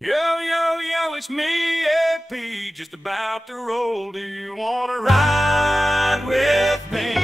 Yo, yo, yo, it's me, AP, just about to roll. Do you want to ride with me?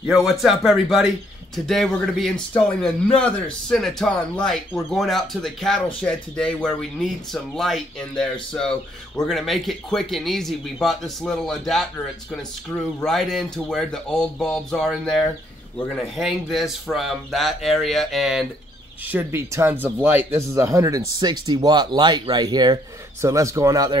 Yo, what's up, everybody? Today we're going to be installing another Cinoton light. We're going out to the cattle shed today where we need some light in there. So we're going to make it quick and easy. We bought this little adapter. It's going to screw right into where the old bulbs are in there. We're going to hang this from that area and should be tons of light. This is a 160 watt light right here. So let's go on out there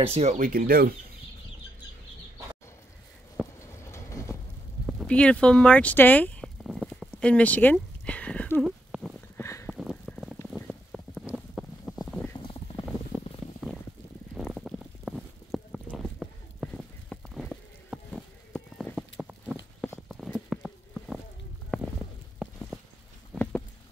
and see what we can do. Beautiful March day in Michigan.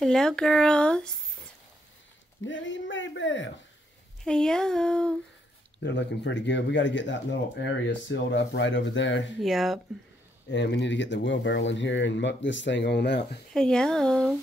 Hello, girls. Nelly and Maybell. Hey, yo. They're looking pretty good. We got to get that little area sealed up right over there. Yep. And we need to get the wheelbarrow in here and muck this thing on out. Hey, yo.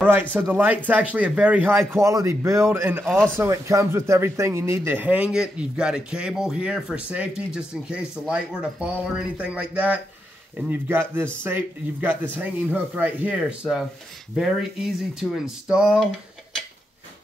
All right, so the light's actually a very high quality build and also it comes with everything you need to hang it. You've got a cable here for safety just in case the light were to fall or anything like that. And you've got this safe, you've got this hanging hook right here. So very easy to install.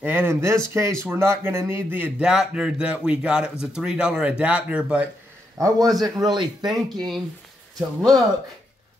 And in this case, we're not gonna need the adapter that we got. It was a $3 adapter, but I wasn't really thinking to look,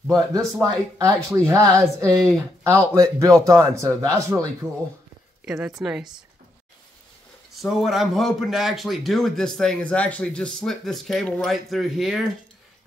but this light actually has a outlet built on. So that's really cool. Yeah, that's nice. So what I'm hoping to actually do with this thing is actually just slip this cable right through here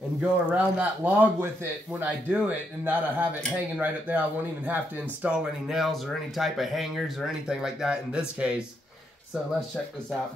and go around that log with it when I do it and not have it hanging right up there. I won't even have to install any nails or any type of hangers or anything like that in this case. So let's check this out.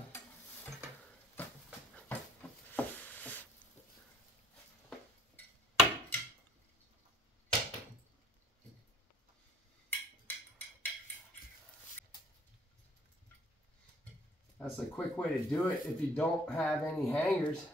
That's a quick way to do it if you don't have any hangers.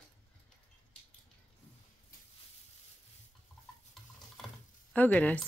Oh, goodness.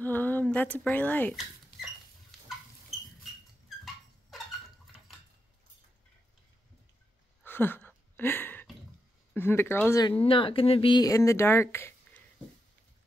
Um, that's a bright light. the girls are not going to be in the dark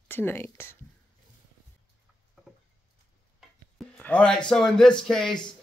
tonight. All right, so in this case,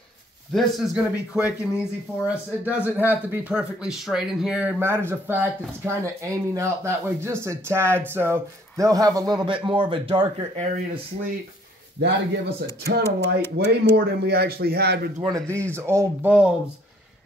this is going to be quick and easy for us. It doesn't have to be perfectly straight in here. Matters of fact, it's kind of aiming out that way just a tad, so they'll have a little bit more of a darker area to sleep. That'll give us a ton of light, way more than we actually had with one of these old bulbs.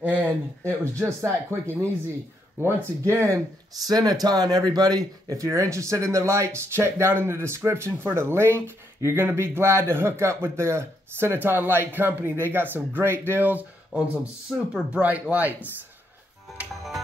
And it was just that quick and easy. Once again, Cinoton, everybody. If you're interested in the lights, check down in the description for the link. You're going to be glad to hook up with the Cinoton Light Company. They got some great deals on some super bright lights.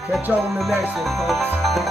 Catch y'all in the next one, folks.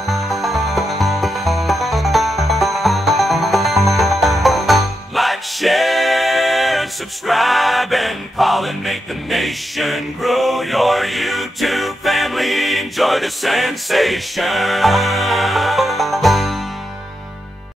Like, share, subscribe, and pollinate the nation. Grow your YouTube family. Enjoy the sensation.